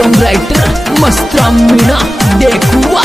Songwriter Mastra Meena Dekwa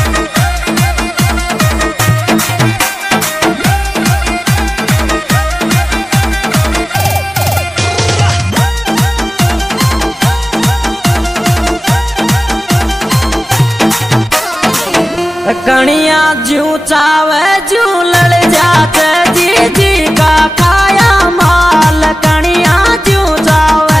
जू चावे जू लड़ जाते जी जी का खाया माल कणिया जू चावे।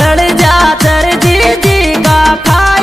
लड़ जाते जी जी का खाया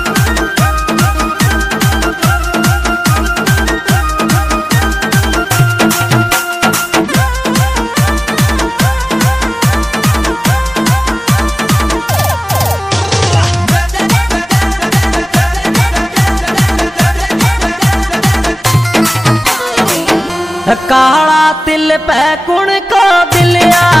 काला तिल पे कुण का दिल आ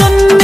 पे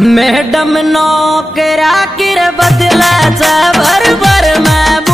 मैडम नौकरा किर बदला भर भर में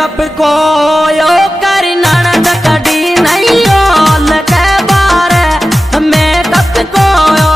मेकअप को यो कर ननद कडी नहीं ओल के बारे। मेकअप को यो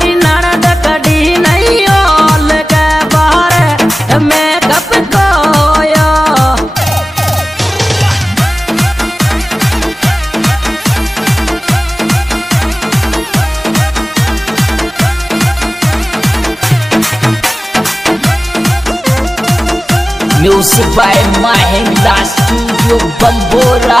Music by Mahindra Studio Bambora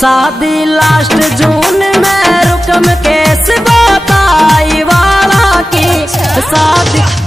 शादी लास्ट जून में रुकम केस शादी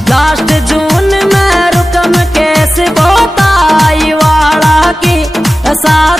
शादी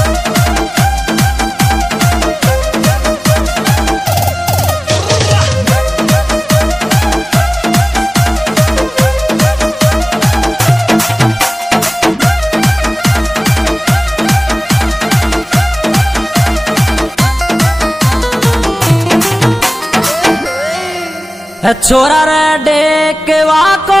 छोरा रे डेकवा को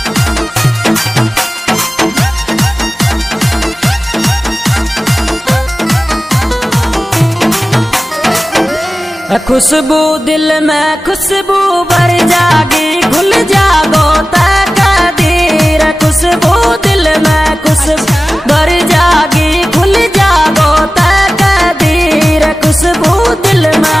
खुशबू दिल में खुशबू भर जागी, घुल जागो तकदीर। खुशबू दिल में खुशबू भर जागी, घुल जागो तकदीर। खुशबू दिल में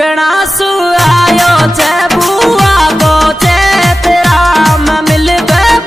बूकना सुआयो चे बुआ को चे तेरा मैं मिल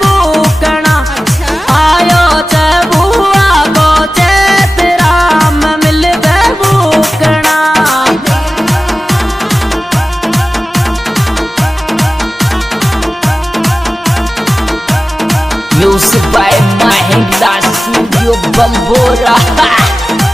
बूकना आयो बुआ को चे तेरा मैं मिल बूकना Studio Bambora.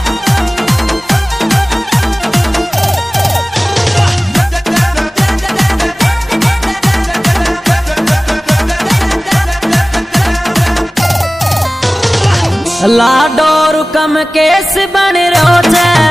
लाडो रुकम केस बन रो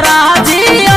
राज़ी।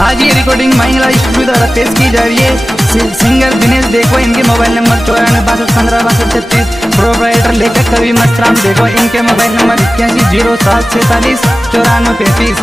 आज ये रिकॉर्डिंग महिला स्टूडियो द्वारा पेश की जा रही है। सिंगर दिनेश देखो, इनके मोबाइल नंबर चौरानवे, बासठ, पंद्रह, बासठ, छत्तीस प्रोपराइटर लेखक कवि मस्तराम देखो, इनके मोबाइल नंबर इक्यासी, ज़ीरो, सात, सैतालीस, चौरानवे, पैंतीस।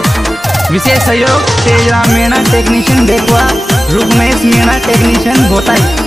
विशेष सहयोग, तेजराम मीणा टेक्नीशियन देखवा, रुकमेश मीणा टेक्नीशियन भोताई।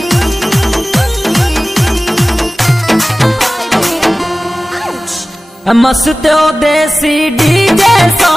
मस्त देसी डीजे सो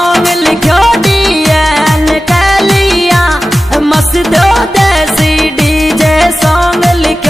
मस्त दो देसी डीजे सॉन्ग लिख